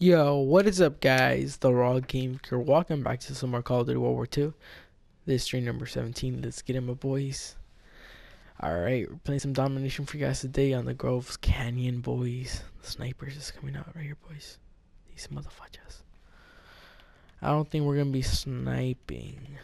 Yo, what is up, guys? The Raw Game Crew. Welcome back to some more Call of Duty World War II. This is stream number 17. Let's get in, my boys. Alright, we're playing some domination for you guys today on the Gustav Cannon, boys. The snipers is coming out right here, boys. These motherfuckers. I don't think we're gonna be sniping.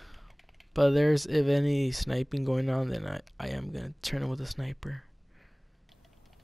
But there's, if any sniping going on, then I, I am gonna turn it with a sniper.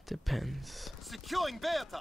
Depends. Securing Bertha.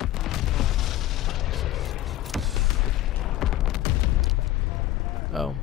Oh.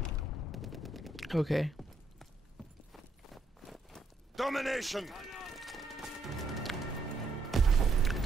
Okay. Domination.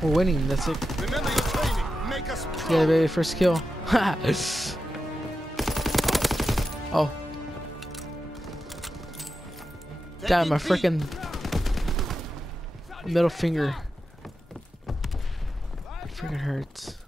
We're winning. That's it. Remember your training. Make us proud. Yeah, baby, first kill. oh, damn, my freaking middle finger. It freaking hurts.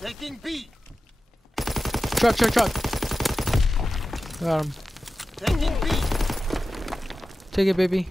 Taking B. Truck, truck, truck. Got him. Take it, baby.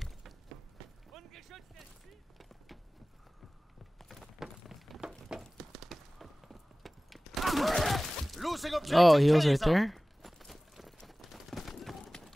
Oh, he was right there.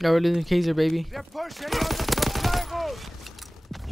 No, we're losing Kaiser, baby. They're pushing on the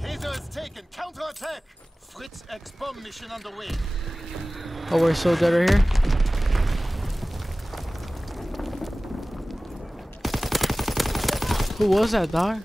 Kaiser is taken. Counterattack. Fritz X bomb mission underway. Oh, we're so dead right here. Who was that, dog?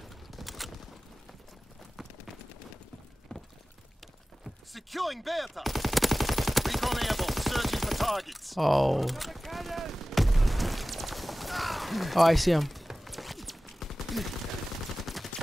Securing Bertha. Recon airborne. Searching for targets. Oh. Oh, I see him.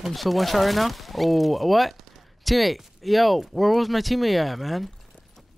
I'm so one shot right now. Oh, what? Teammate, yo, where was my teammate at, man?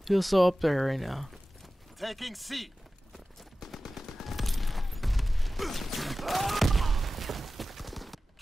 He was so up there right now. Taking C.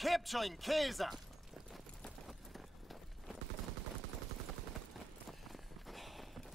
Capturing Kaiser.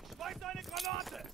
Schmeiß eine Granate!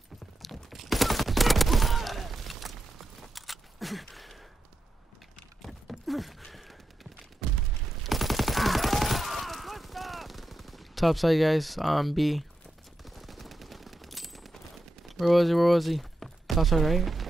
Top side, guys. Um, B. Where was he? Where was he? Top side, right?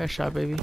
Headshot, baby.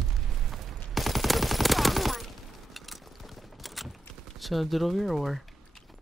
So, did over here or where?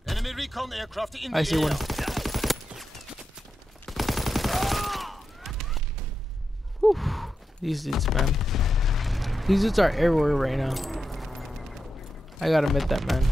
Enemy recon aircraft in I see air. one. Whew. These dudes, man. These dudes are everywhere right now. I gotta admit that, man.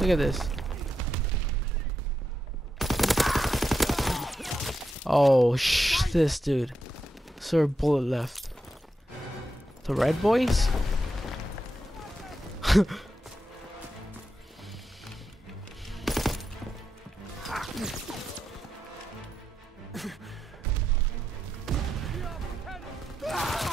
Look at this. Oh, shh, this dude. Sir, bullet left. The red boys?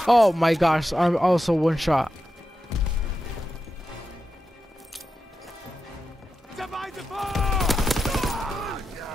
Oh my gosh, I'm also one shot.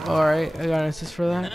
Alright, I got an assist for that.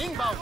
Inbound.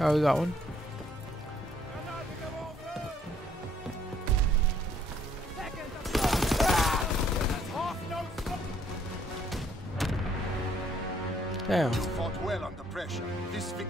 Oh, we got one.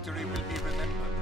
Victory will be remembered.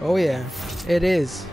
Oh yeah, it is.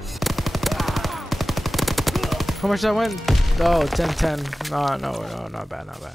How much did I win? Oh, 10 10. No, no, no, not bad, not bad.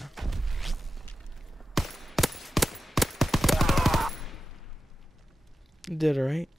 Did alright.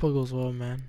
Goes well, man.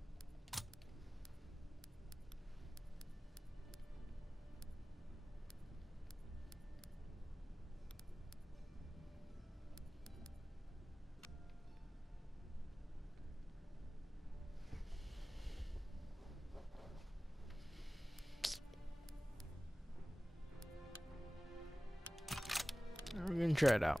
Gonna try it out.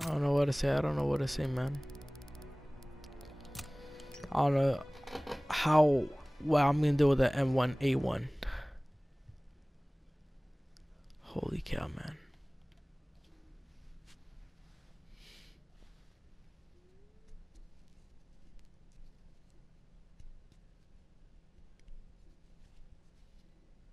I don't know what to say. I don't know what to say, man. I don't know how well I'm gonna deal with the M1A1. Holy cow, man.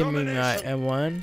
Give me my Domination. M1.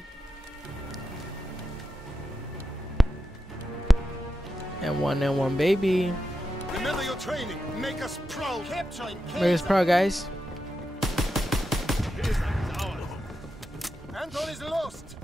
M1, M1, baby. Remember your training. Make us proud. Capturing Make us Kaiser. proud, guys. Anton is lost.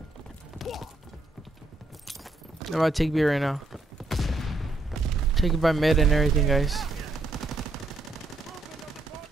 I'm about to take B right now. Take it by mid and everything, guys.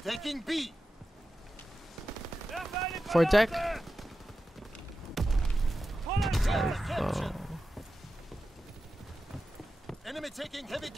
Taking B. For attack. Captured. Oh. Enemy taking heavy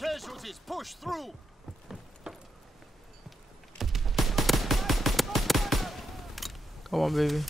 casualties. Push through. Come on, baby.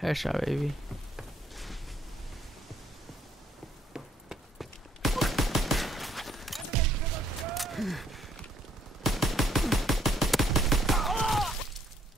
Headshot, baby.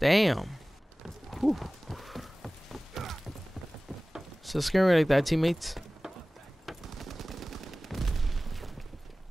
Damn. So scare me like that, teammates.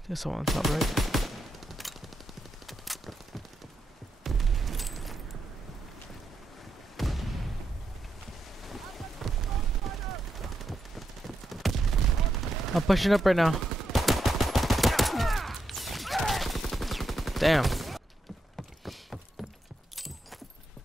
There's someone on top, right? I'm pushing up right now. Damn.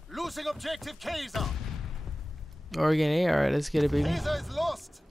Losing objective Kaiser. Oregon A. Alright, let's get it, baby. Kaiser is lost.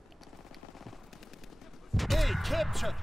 A captured.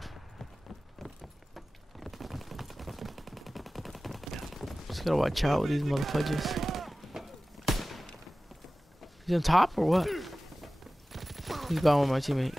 Just gotta watch out with these motherfuckers. He's on top or what? He's gone with my teammate.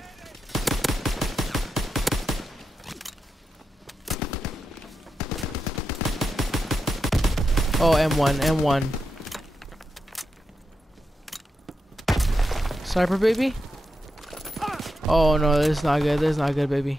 Oh, M1, M1. Sniper, baby? Oh no, this is not good. This is not good, baby.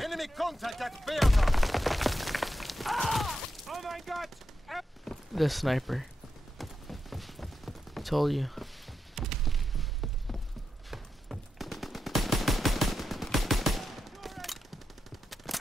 Enemy contact at Bertha. Ah! Oh my god. The sniper. Told you.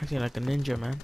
Acting like a ninja, man.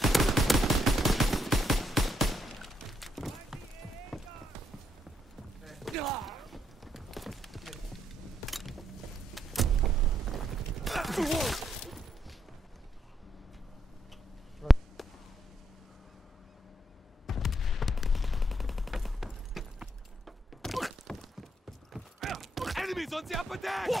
The.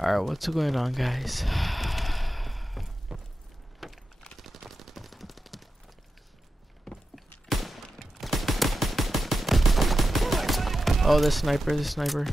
Alright, what's going on, guys? Oh, the sniper, the sniper.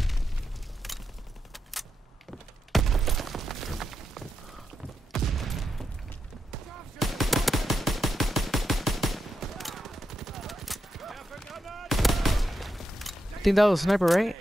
I think that was a sniper, right?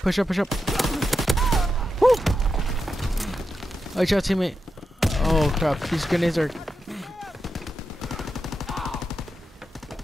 Push up, push up. Woo! Watch out, teammate. Oh crap, these grenades are.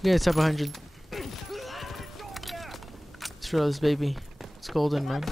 Yeah, it's up 100. Let's throw this baby. It's golden, man.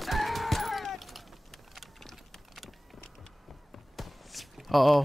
Uh oh.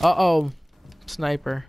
Uh oh. Sniper.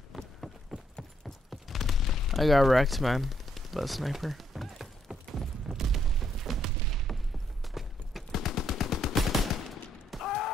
I got wrecked, man. By a sniper.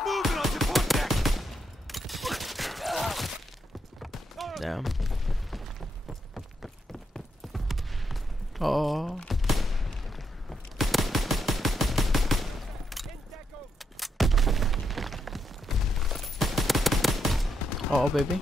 Moving on support deck. Damn. Oh. Oh, baby.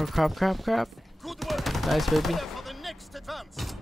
Crap, crap, crap, crap, crap. Good work. Nice, baby. For the next advance.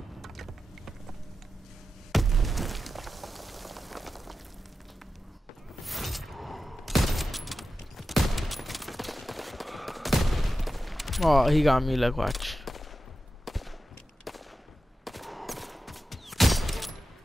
Oh, he got me. Look, watch.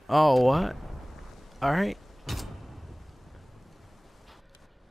Oh, what? Alright.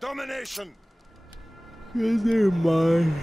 Domination. Never mind.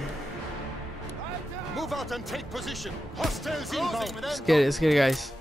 Move out and take position. Hostiles inbound. Let's get it, let's get it, guys.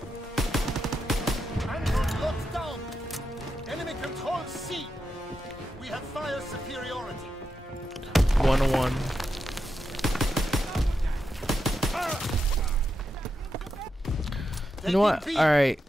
Anton locked down. Enemy controls C. We have fire superiority. 101. You know what? Alright.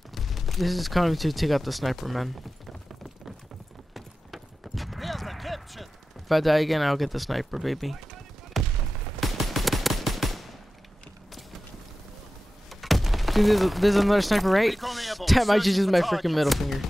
This is coming to take out the sniper, man. There's the capture. If I die again, I'll get the sniper, baby. Dude, there's, there's another sniper, right? Recon airborne. Damn, I just use my freaking middle finger.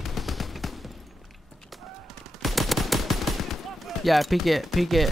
Yeah, peek it, peek it.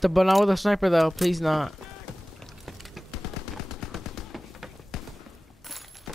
The but not with a sniper though, please not.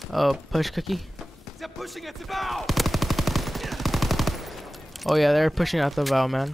Oh, push cookie. They're pushing at the! Oh yeah, they're pushing out the valve, man.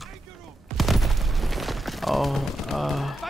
Oh, uh,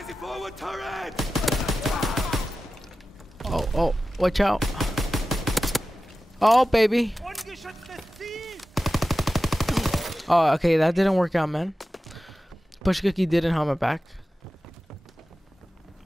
oh, oh, watch out. Oh, baby. Oh, okay, that didn't work out, man. Push cookie didn't have my back.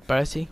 But I see.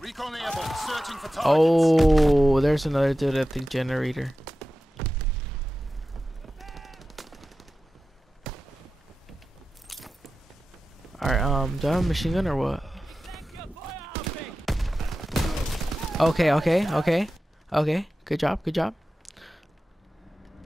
Recon airborne. Searching for targets. Oh, there's another dude at the generator. Alright, um, do I have a machine gun or what? Okay, okay, okay, okay. Good job, good job.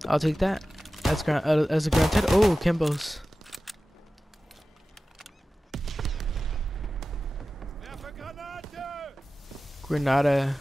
I'll take that. That's gra uh, as a granted. Oh, Kimbo's. Werfe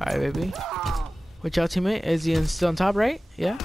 Alright, baby. Watch out, teammate. Is he still on top, right? Yeah?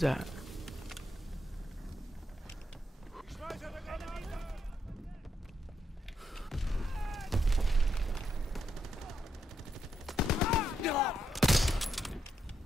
Let's that.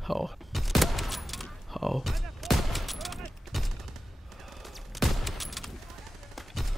Oh.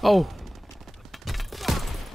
Oh.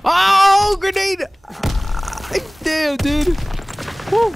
Oh, grenade! Ah, Damn, dude. Woo.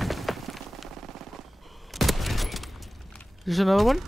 There's another one.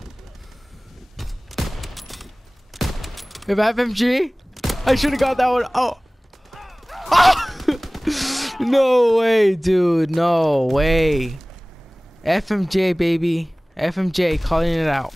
We have FMG. I should have got that one. Oh. Oh. no way, dude. No way. FMJ, baby. FMJ calling it out.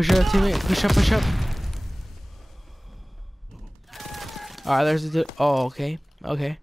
Push up, teammate. Push up, push up. Alright, there's a. di- Oh, okay. Okay.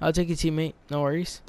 I'll take your teammate. No worries.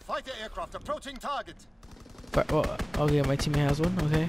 Fighter aircraft approaching target. But, well, oh, okay, my teammate has one. Okay.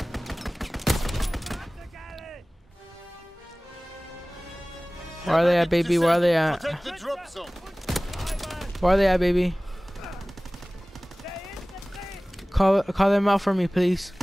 Where are they at, baby? Where are they at? Protect the drop zone. Where are they at, baby? Call call them out for me, please.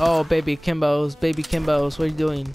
Oh, baby Kimbos, baby Kimbos, what are you doing?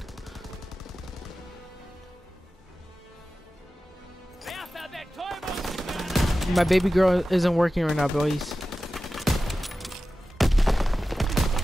My baby girl isn't working right now, boys.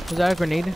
Was that a grenade?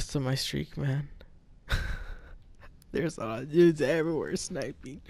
Messed up my streak, man. There's a lot of dudes everywhere sniping.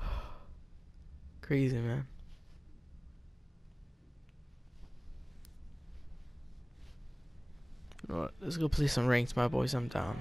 Crazy, man. What, Let's go play some ranks, my boys. I'm down.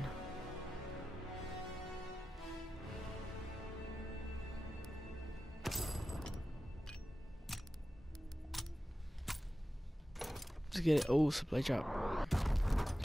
Let's get it. Oh, supply drop.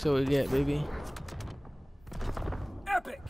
So we get, baby. Epic!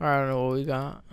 I don't know what we got.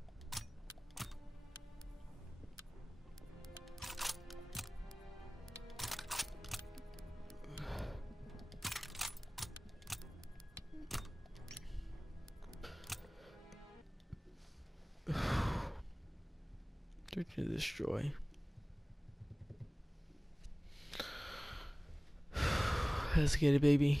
Let's get it, baby.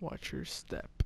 Watch your step.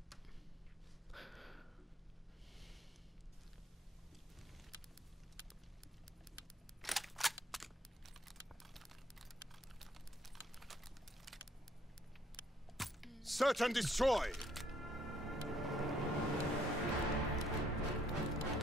Search and destroy.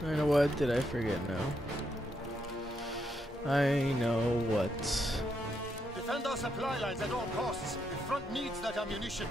I know what did I forget now? I know what. Defend our supply lines at all costs. The front needs that ammunition.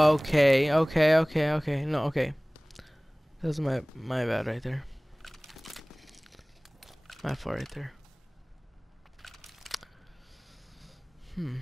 Okay, okay, okay, okay. No, okay. That's my my bad right there. My fault right there. Hmm.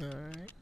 All right.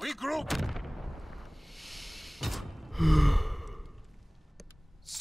Regroup.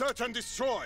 Search and destroy.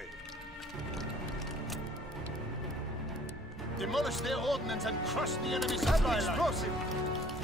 Demolish their ordnance and crush the enemy supply line. Explosive.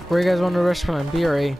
Where you guys want to rush from? B or A?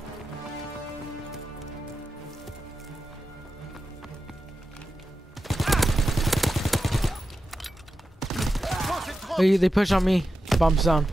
Explosive drop. Hey, they push on me. Bombs down.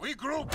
Regroup!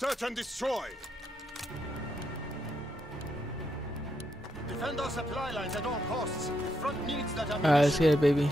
Search and destroy! Defend our supply lines at all costs. The front needs that Alright, let's get it, baby.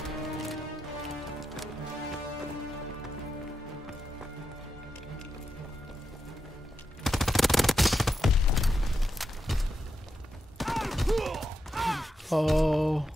Oh.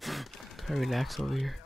Can I relax over here?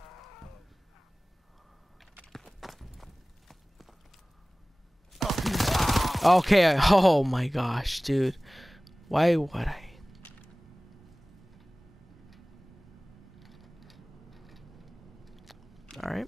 Okay, oh my gosh, dude. Why would I? Alright.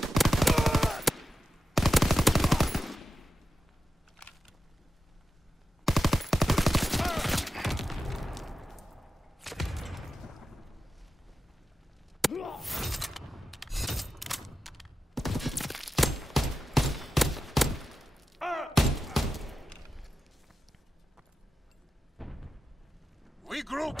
Regroup!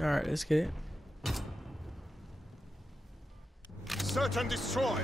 Alright, let's get it. Search and destroy!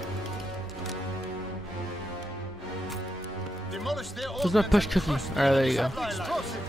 Demolish their Where's my push ordnance cookie? Alright, there you go. supply lines. Explosive.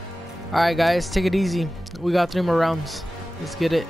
Alright, guys, take it easy. We got three more rounds. Let's get it.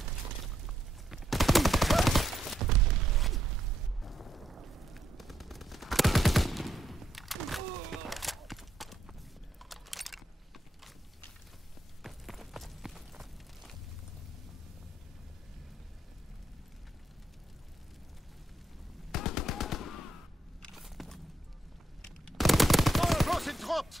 Explosive dropped!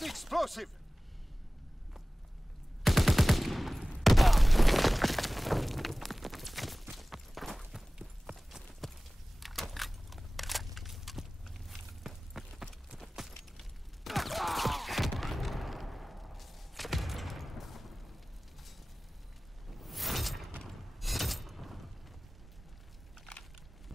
Have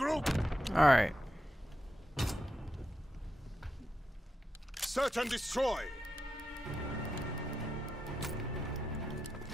the! Regroup! Alright. Search and destroy!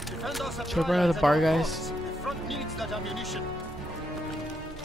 Defend our supply Should I bring out lines the bar, guys? The front needs that ammunition.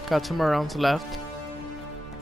Got two more rounds left.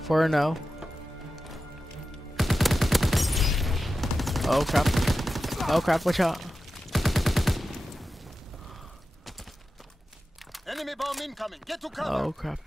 4 and 0. Oh crap. Oh crap, watch out. Enemy bomb incoming. Get to cover. Oh crap.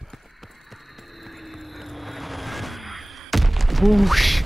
Whoosh.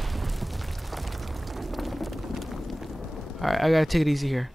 Alright, I gotta take it easy here.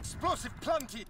Explosive planted.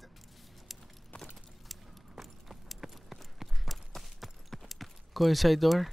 Go inside door.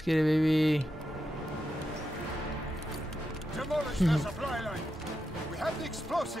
Let's get it, baby. Demolish the supply line. We have the explosive.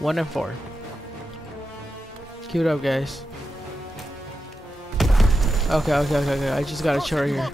One and four. Keep it up, guys. Okay, okay, okay, okay. I just got a chill right here.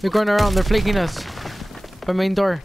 They're going around. They're flanking us. By main door.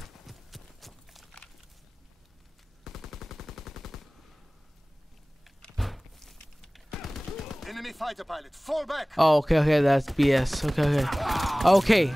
Enemy fighter pilot, fall back. Oh, okay, okay. That's BS. Okay, okay. Okay.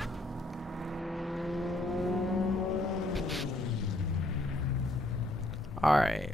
All right.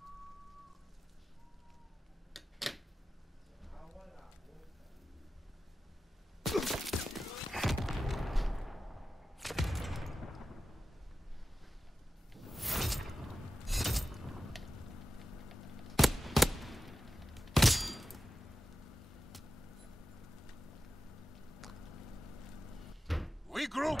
Regroup.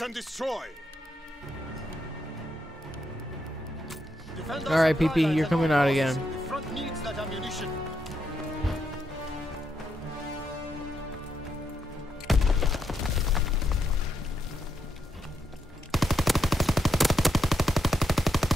And destroy. Defend All right, PP, you're coming out again. The front needs that ammunition.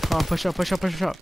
Come on, push up, push up, push up.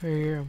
Here, here.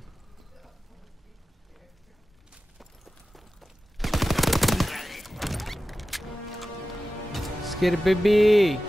Let's get it, baby.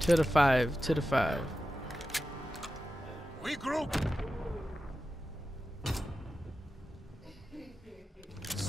To the five, to the five. Regroup.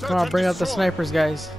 Come on, bring out the snipers, guys.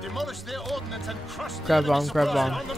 Demolish their ordnance and crush Grab bomb, grab bomb.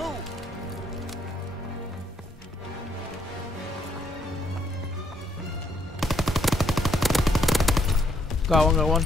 Got one, got one.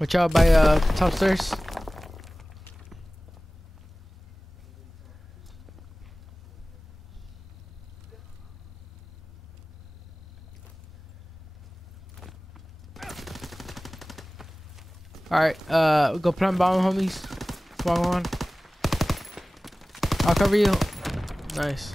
Watch out by uh top stairs. Alright, uh go plant bomb homies. Come on. I'll cover you. Nice.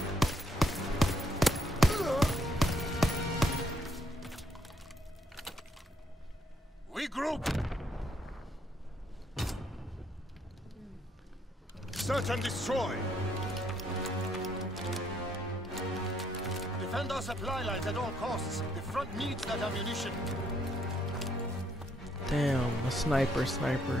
Sniper, sniper.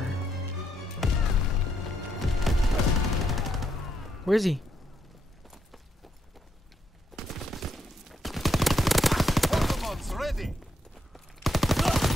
Where is he? Ready.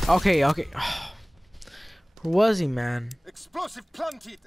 Okay, okay. Where was he, man? Explosive planted.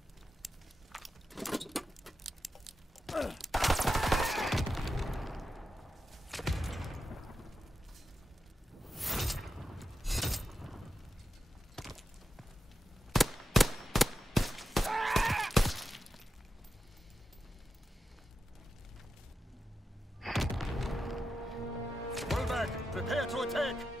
Prepare to attack!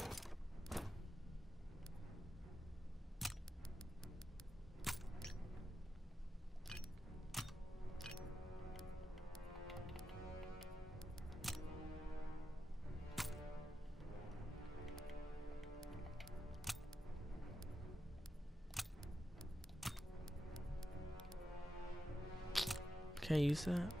Can I use that?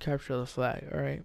Capture the flag, alright.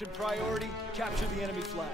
Mission priority, capture the enemy flag.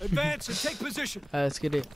Advance and take position. Uh, let's get it.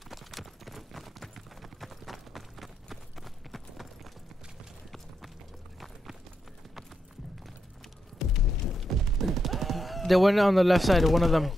They went on the left side, one of them.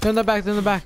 Turn the back, turn the back.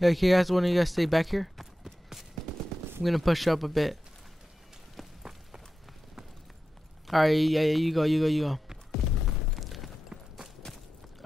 Yeah, can you guys, one of you guys stay back here? I'm gonna push up a bit. Alright, yeah, yeah, you go, you go, you go.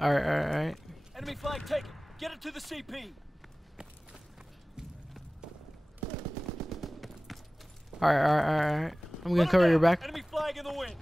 Alright, alright, alright. Enemy flag taken. Get it to the CP. Alright, alright, alright, alright. I'm gonna Run cover your back. Enemy flag in the wind.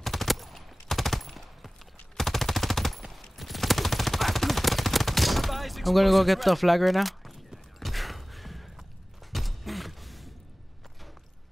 I'm gonna go get the flag right now.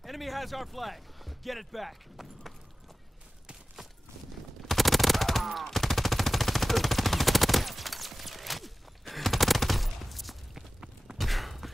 Enemy has our flag. Back.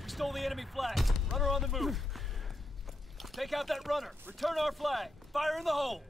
We stole the enemy flag. Runner on the move. Take out that runner. Return our flag. Fire in the hole.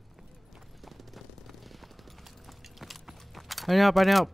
I need help, I need.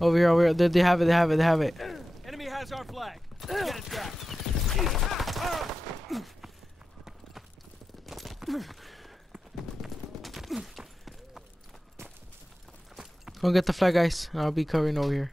Over here, over here. They have it, they have it, they have it. Enemy has our flag. Get it back. Go get the flag, guys. and I'll be covering over here.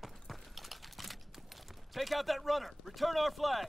Take out that runner. Return our flag.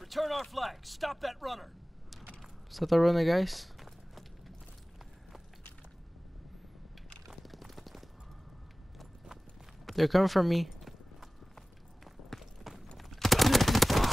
Return our flag. Stop that runner. That the runner, guys? They're coming from me.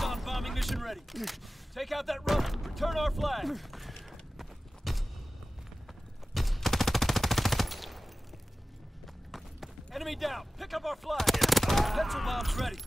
On bombing mission ready. Take out that runner. Return our flag. Enemy down. Pick up our flag. Petrol bombs ready.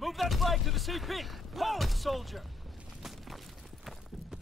Move that flag to the CP. Hold it, soldier.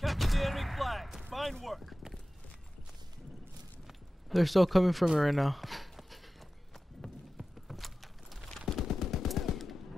Capture the enemy flag. Fine work. They're still coming from me right now.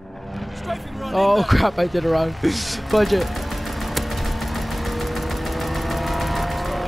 Strafing run Oh crap, I did it wrong. Budget.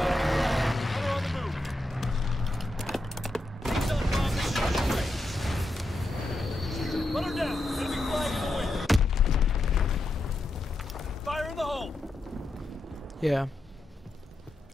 Yeah. I'm the move. He's on bomb mission ready. Runner down. Enemy flag in the wind. Fire in the hole. Yeah.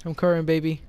I'm covering, baby.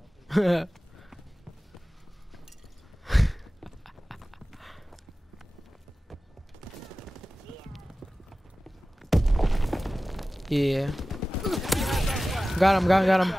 Yeah. Got him, got him, got him.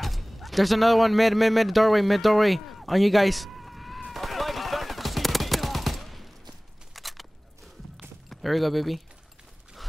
There's another one mid, mid, mid doorway, mid doorway. On you guys. There we go, baby.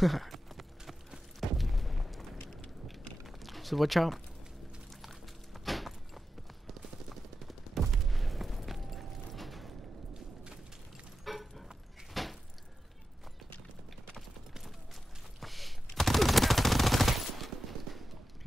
so watch out.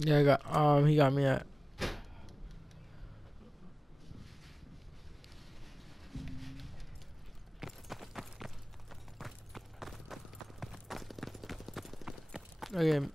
Yeah, I got um he got me at Okay,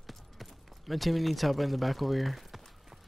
my team needs help in the back over here.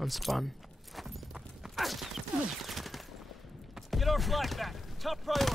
On spawn. Get our flag back. Top priority.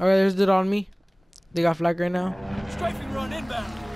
Alright, there's the on me. They got flag right now. Strafing run inbound.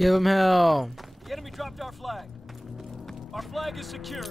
Give him hell. The enemy dropped our flag. Our flag is secure.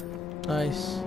Nice.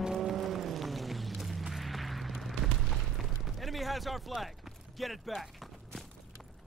Enemy has our flag. Get it back.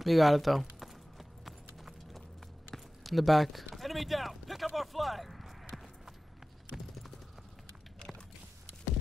We got it though. In the back. Enemy down. Pick up our flag.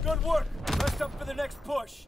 Good work. Rest up for the next push.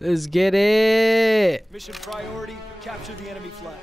Let's get it. Mission priority, capture the enemy flag.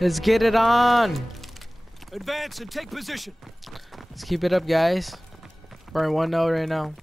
Let's get it on. Advance and take position. Let's keep it up, guys. We're in 1 0 right now.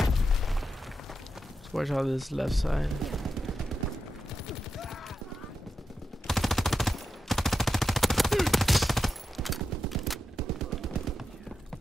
Let's watch out this left side.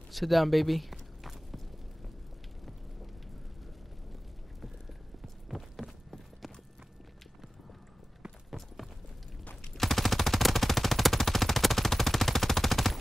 Sit down, baby.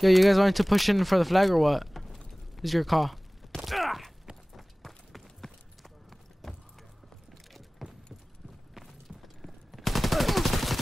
Yo, you guys wanting to push in for the flag or what? Is your call?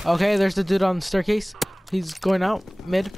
Okay, there's the dude on the staircase. He's going out mid,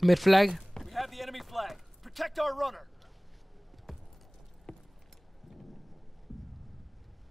mid flag. We have the enemy flag. Protect our runner.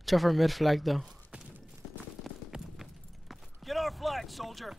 Check for mid flag though. Get our flag, soldier.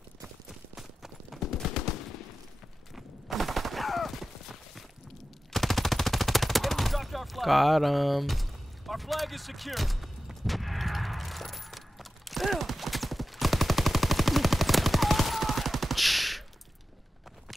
Enemy dropped our flag. Got him. Our flag is secure.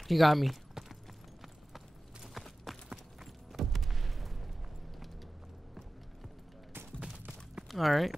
He got me. All right.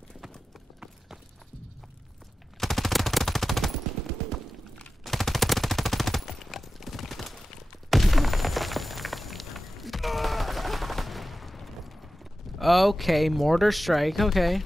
Okay, mortar strike. Okay.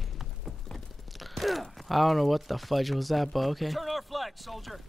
I don't know what the fudge was that, but okay. Turn our flag, soldier.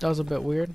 That was a bit weird.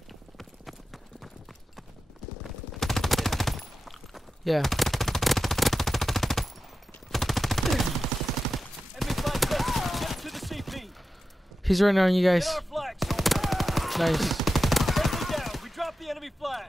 Yeah. Enemy flag set. Get to the CP. He's running on you guys. flag. Nice. Friendly down. We dropped the enemy flag.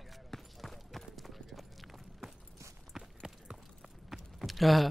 Uh,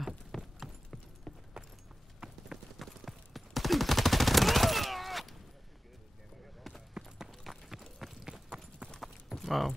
wow.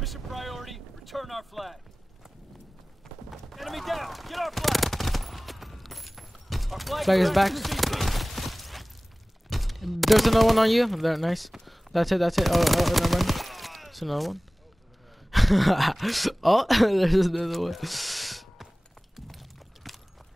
Mission priority. Return our flag. Enemy down. Get our flag. Is back. There's another one on you. There, nice. That's it. That's it. Oh, oh, oh never mind. Oh, there's another one. oh, there's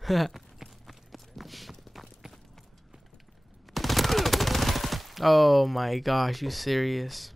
another one. oh my gosh, you serious?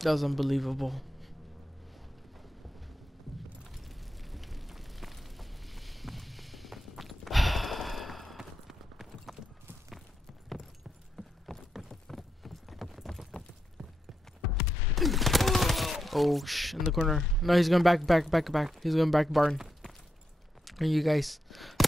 That was unbelievable. Oh, sh! In the corner. No, he's going back, back, back, back. He's going back barn. And you guys,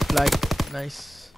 flag, nice.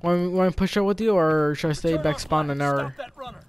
Want want to push out with you, or should I stay Return back spawn an hour? Stop that runner.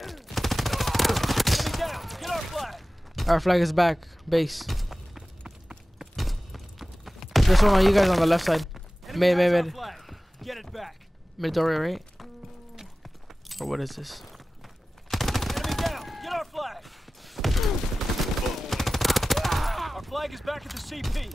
Enemy down. Get our flag. Is back, base. This one on you guys on the left side, Enemy Mid, mid, mid. Get it back. mid door, right? Or what is this? Enemy down. Get our flag. Our flag is back at the CP.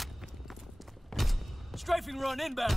Strafing run inbound.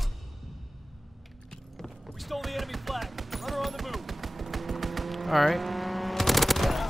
We stole the enemy flag. Runner on the move. All right.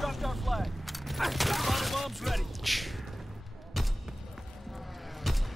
Dropped our flag. Spotted bombs ready.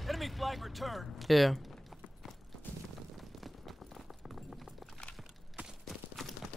Enemy flag returned. Yeah.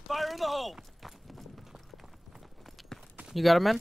Fire in the hole. You got him, man.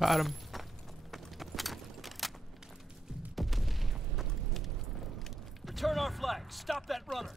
Got him. Return our flag. Stop that runner.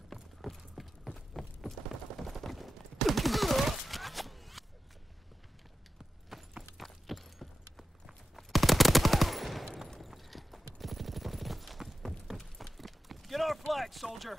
Get our flag, soldier.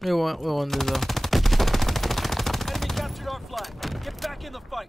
We won. We won this though. Enemy captured our flag. Get back in the fight.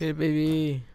Let's baby.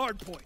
Hard point.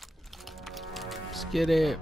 Let's get it.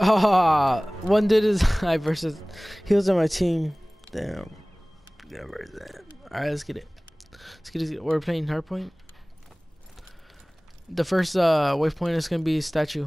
Ah, one dude is I versus he was on my team. Damn. Yeah, where's that? Alright, let's get it. Let's get it. We're playing hardpoint. The first uh waypoint is gonna be statue.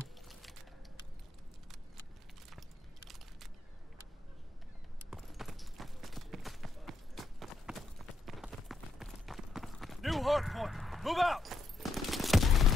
New hard point. Move out.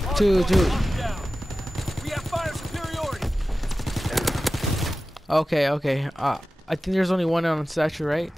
Hard Two, two. We have fire superiority. Okay, okay. Uh I think there's only one on statue, right?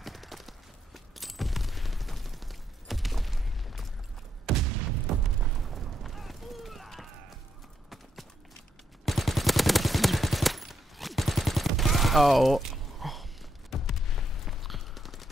Oh.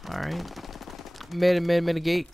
Alright. Mid, mid, mitigate.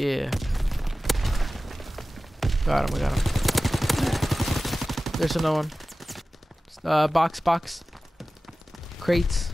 Yeah. Got him, we got him. There's another one. Uh, box, box. Crates.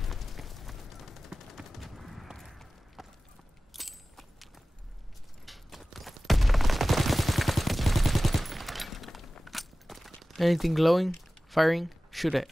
Anything glowing? Firing? Shoot it.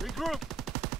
Regroup.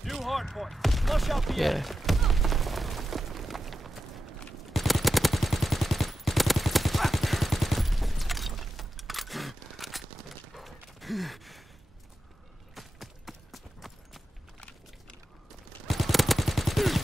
New hard point. Flush out the Yeah. enemy.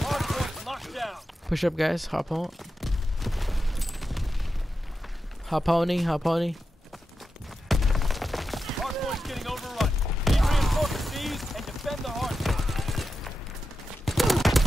Hard point locked down. Push up, guys. Hop on. Hop pony, hop pony. Hard point's getting overrun. Need reinforcements seize and defend the hard point.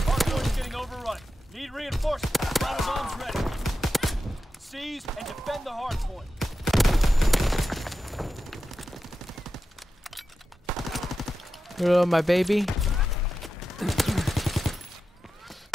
Hard point's getting overrun. Need reinforcements. Battle bombs ready. Seize and defend the hard point. Hello, my baby.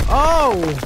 Oh!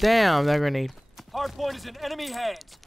Damn, that grenade. Hard point is in enemy hands.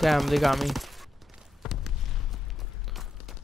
Damn, they got me.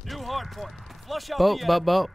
New hard point. Flush out Boat, boat, boat.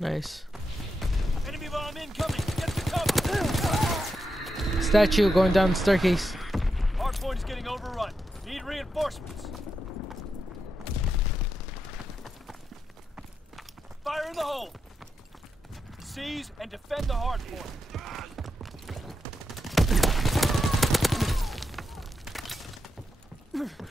Nice. Enemy bomb incoming. Get to cover. Statue going down the staircase. Hard point is getting overrun. Need reinforcements. Fire in the hole. Seize and defend the hard point.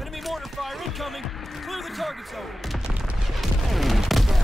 Enemy mortar fire incoming. Clear the target zone.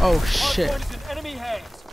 Oh Hard shit. point is in enemy hands.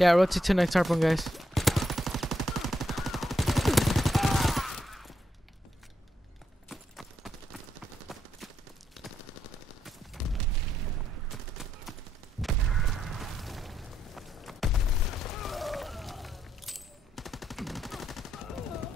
Yeah, rotate to next hardpoint, guys.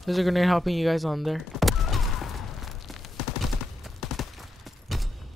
There's a grenade helping you guys on there.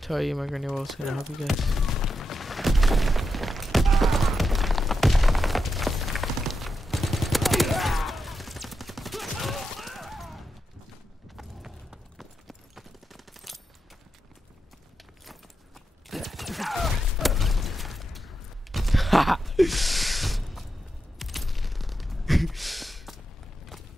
Tell you my grenade was gonna help you guys.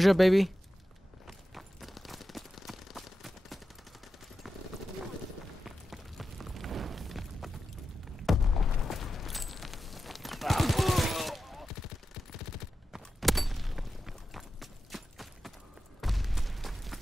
Push up, baby.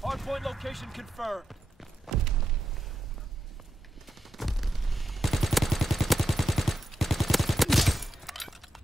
Hardpoint location confirmed.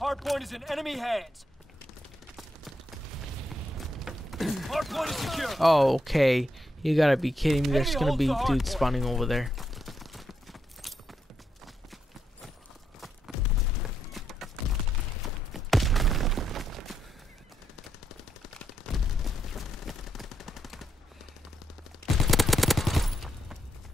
Hardpoint is in enemy hands. Hard point is secure. Oh, Oh, okay. You gotta be kidding me. There's gonna be dudes spawning over there.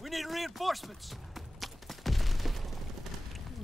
We need reinforcements.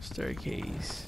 Staircase.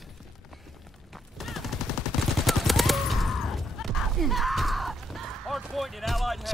Hard point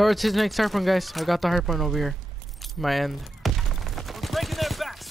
it's his next hard point, guys. I got the hard point over here. My end. We're breaking their backs.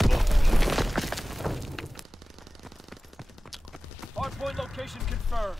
Hard point location confirmed.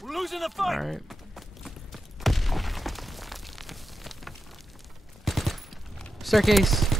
We're losing the fight. Alright. Staircase.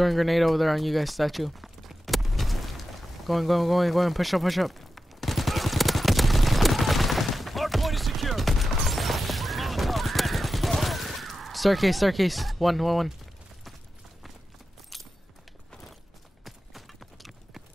Throwing grenade over there on you guys, statue. Going, going, going, going. Push up, push up. Hard point is secure. Staircase, staircase. One, one, one.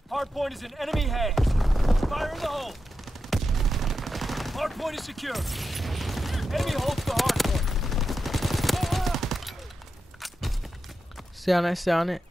Hard point is in enemy hands. Fire in the hole. Hard point is secure. Enemy holds the hard point. Stay on it, stay on it.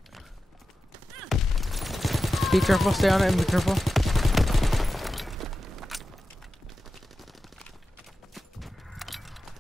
Be careful, stay on it and be careful.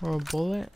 Or a bullet.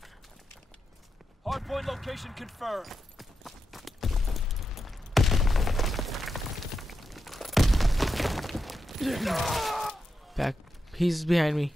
Hard point location confirmed. Back. He's behind me.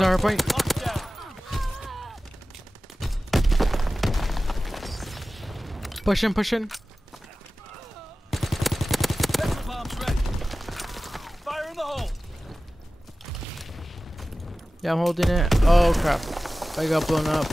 Our point. Push in, push in. Petrol bombs ready. Fire in the hole. Yeah, I'm holding it. Oh crap. I got blown up.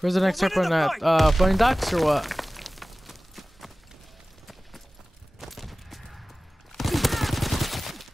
Where's the next We're winning weapon the at? Uh, floating docks or what?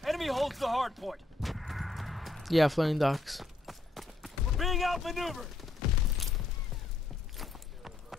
Enemy holds the hard point. Yeah, floating docks. We're being outmaneuvered.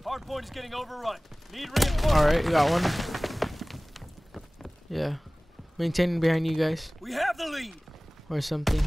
Hard point is getting overrun. Need reinforcements. Alright, you got one. Yeah. Maintaining behind you guys. We have the lead. Or something.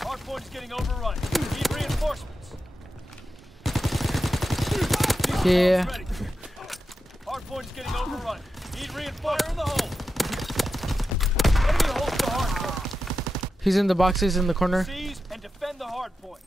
Hard point is getting overrun. Need reinforcements. Yeah. Ready. Hard point is getting overrun. Need reinforcements. Fire in the hole. Enemy holds the hard point. He's in the boxes in the corner. Seize and defend the hard point.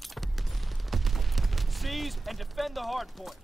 Seize and defend the hard point.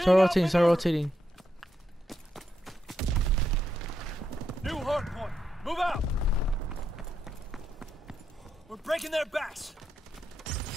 Start rotating, start rotating. New hard point. Move out. We're breaking their backs.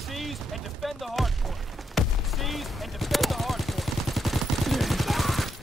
Seize and defend the hard point. Seize and defend the hard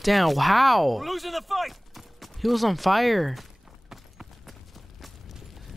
point. Damn, We're losing the fight. He was on fire.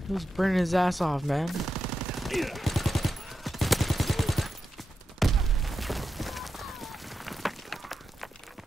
He was burning his ass off, man.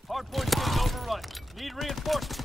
Hard point is getting overrun. Need reinforcements.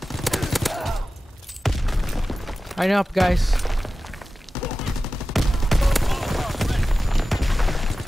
Line up, guys. Molotov ready.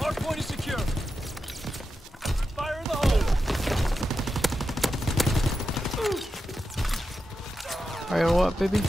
Hard point is secure. Fire in the hole. Alright, what, baby?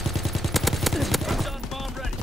Petrol bomb ready.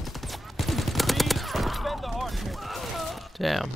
Seize and defend the hard point. Damn.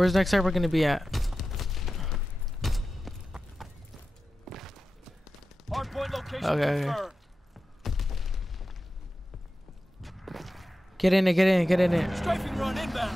Where's next server gonna be at? Hard point location Okay, okay. Get in it, get in it, get in it. Strafing run inbound.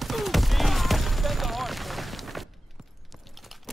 Seize and defend the hard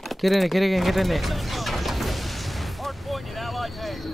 point. Get in it, get in it, get in it. Hard point in Allied hands.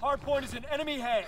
Hard point is in enemy hands.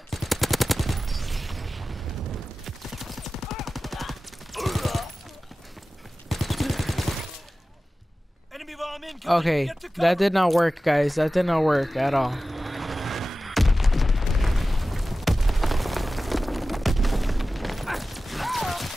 Bomb incoming. Okay, that did not work, guys. That did not work at all.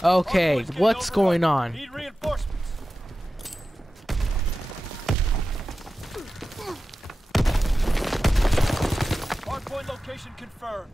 Okay, what's going on? Need reinforcements. Hardpoint location confirmed.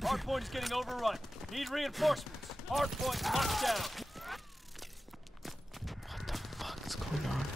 Hardpoint is getting overrun. Need reinforcements. Hardpoint locked down. What's going on?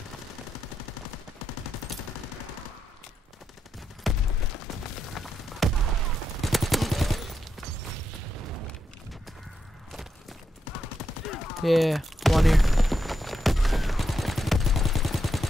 Yeah, one here.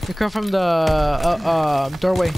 They come from the uh, uh, doorway.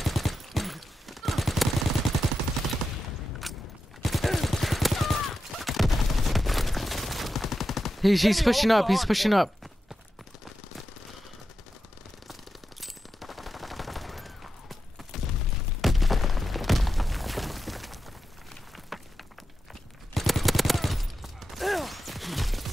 He's, he's pushing up, he's pushing up.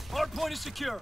Hardpoint is secure.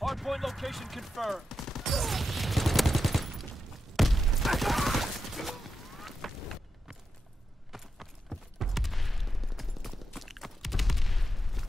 Hardpoint location confirmed.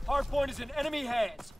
Hardpoint is in enemy hands.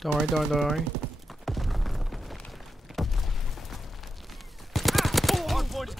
Don't worry, don't worry, don't worry. Hardpoint is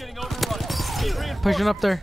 getting overrun. Need reinforcements. Pushing up there.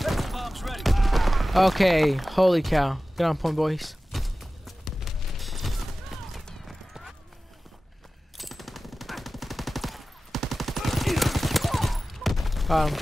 Petrol bombs ready. Okay, holy cow. Get on point, boys. Got him.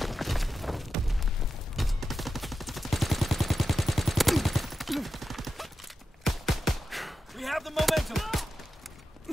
We have the momentum.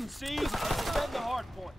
Seize and defend the hardpoint.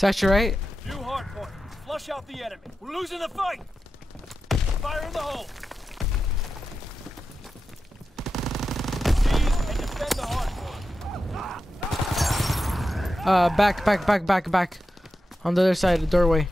Right? New hardpoint. Flush out the enemy. We're losing the fight. Fire in the hole. Seize and defend the hardpoint. Uh, back, back, back, back, back. On the other side of the doorway.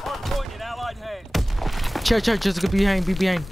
Hardpoint in allied hands. Chill, chill, just go behind, be behind.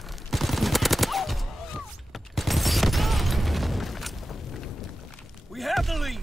We have the lead.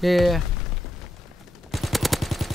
Yeah.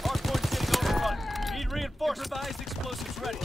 Hardpoint's getting overrun. Need reinforcements. Improvised explosives ready.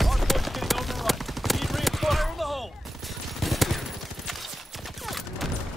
Hardpoint's getting overrun. Need reinforcements. In the hole.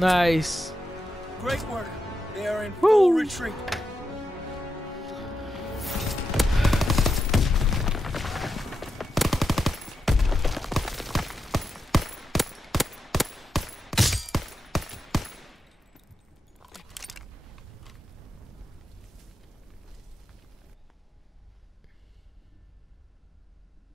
Nice. Great work. They are in Woo. full retreat.